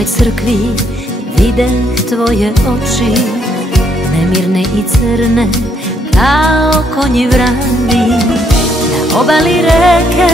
noćnoj crkvi tvoje oči Nemirne i crne kao konji vrani. Na obali reke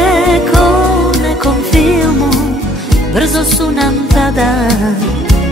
ko nekom filmu Brzo su nam tada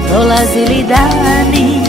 prolazili dani.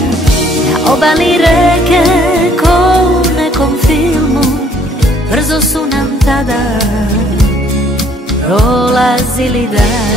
Na obali reke ko nekom filmu Brzo su nam tada prolazili dani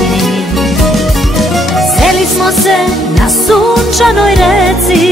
Se na sunčanoj reci.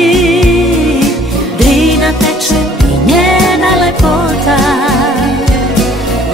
Drina teče i njena lepota.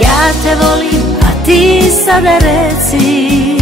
Ja te volim, a ti sada reci.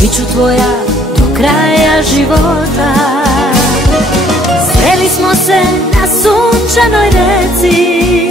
Biću tvoja do kraja života. Sreli smo se na sunčanoj reci.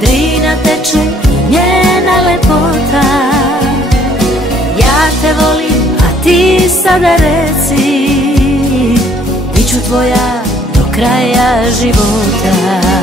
Drina teče sada reci Biću tvoja do kraja života.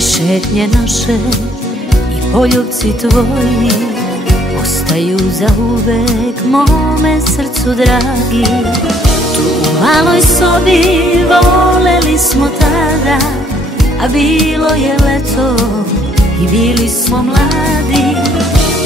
Šetnje naše poljubci tvoji Ostaju za uvek mome srcu dragi. Tu u maloj sobi voleli smo tada A bilo je leto i bili smo mladi.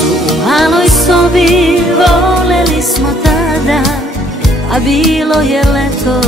Tu u maloj sobi voleli smo tada A bilo je leto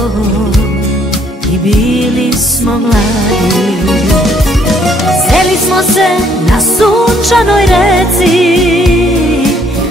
i bili smo mladi smo se na sunčanoj reci.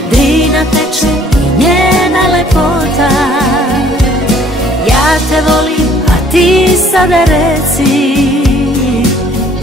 Drina teče i njena lepota. Ja te volim, a ti sada reci.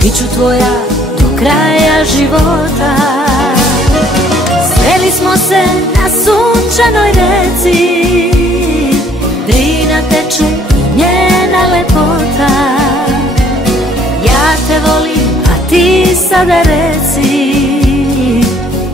Biću tvoja do kraja života. Seli smo se na sunčanoj reci. Drina teče i njena lepota sada reci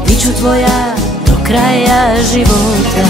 Biću tvoja do kraja života.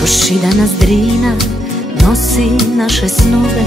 Još i danas drina nosi naše snove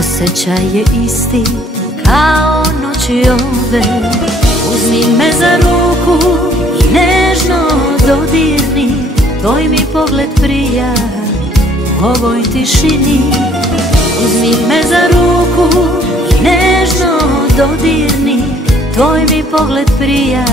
Osjećaj je isti kao noći ove. Uzmi me za ruku i nežno dodirni Tvoj mi pogled prija u ovoj tišini. Uzmi me za ruku i nežno dodirni Tvoj mi pogled prija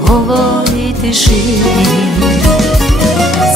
u ovoj tišini.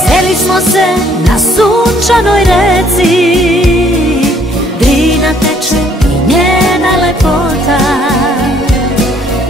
Seli smo se sunčanoj reci. Drina teče i njena lepota.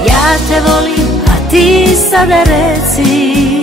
Ja te volim, a ti sada reci.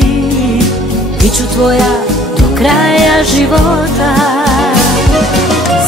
Biću tvoja do kraja života.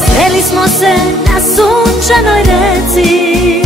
Sreli smo se na sunčanoj reci.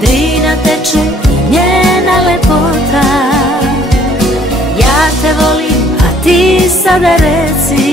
Drina teče i njena lepota. Ja te volim, a ti sada reci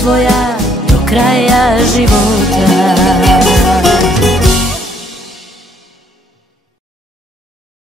tvoja do kraja života